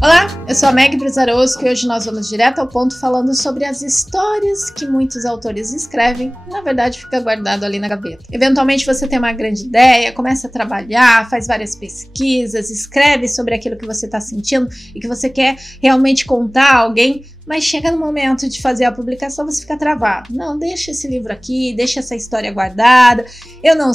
Olá, eu sou a Meg Brisaroso e hoje nós vamos direto ao ponto falando sobre as histórias que muitos autores escrevem e na verdade fica guardado ali na gaveta. Eventualmente você tem uma grande ideia, começa a trabalhar, faz várias pesquisas, escreve sobre aquilo que você está sentindo e que você quer realmente contar a alguém, mas chega no momento de fazer a publicação, você fica travado. Não, deixa esse livro aqui, deixa essa história guardada. Eu não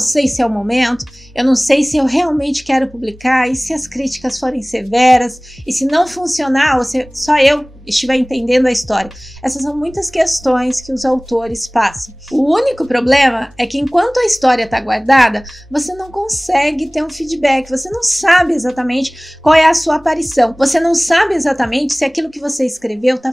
sei se é o momento, eu não sei se eu realmente quero publicar, e se as críticas forem severas, e se não funcionar, ou se só eu estiver entendendo a história. Essas são muitas questões que os autores passam. O único problema é que enquanto a história está guardada, você não consegue ter um feedback, você não sabe exatamente qual é a sua aparição, você não sabe exatamente se aquilo que você escreveu está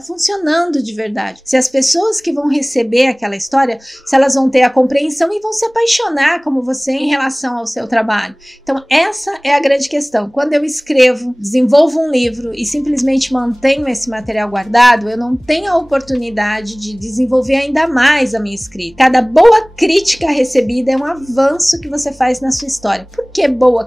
funcionando de verdade, se as pessoas que vão receber aquela história, se elas vão ter a compreensão e vão se apaixonar como você em relação ao seu trabalho. Então, essa é a grande questão. Quando eu escrevo, desenvolvo um livro e simplesmente mantenho esse material guardado, eu não tenho a oportunidade de desenvolver ainda mais a minha escrita. Cada boa crítica recebida é um avanço que você faz na sua história. Por que boa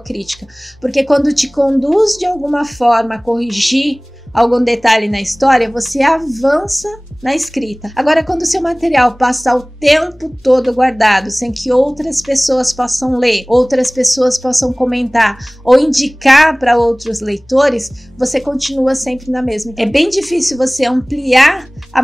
crítica? Porque quando te conduz de alguma forma a corrigir algum detalhe na história, você avança na escrita. Agora, quando seu material passa o tempo todo guardado, sem que outras pessoas possam ler, outras pessoas possam comentar ou indicar para outros leitores, você continua sempre na mesma. É bem difícil você ampliar a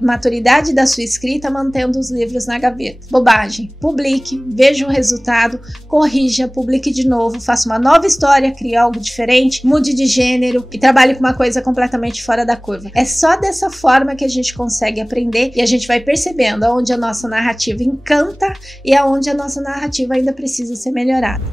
maturidade da sua escrita mantendo os livros na gaveta. Bobagem. Publique, veja o resultado, corrija, publique de novo, faça uma nova história, crie algo diferente, mude de gênero e trabalhe com uma coisa completamente fora da curva. É só dessa forma que a gente consegue aprender e a gente vai percebendo aonde a nossa narrativa encanta e aonde a nossa narrativa ainda precisa ser melhorada.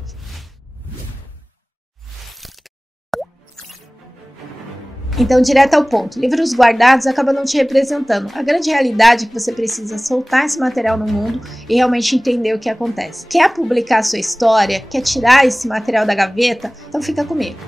Então, direto ao ponto, livros guardados acabam não te representando. A grande realidade é que você precisa soltar esse material no mundo e realmente entender o que acontece. Quer publicar sua história? Quer tirar esse material da gaveta? Então fica comigo.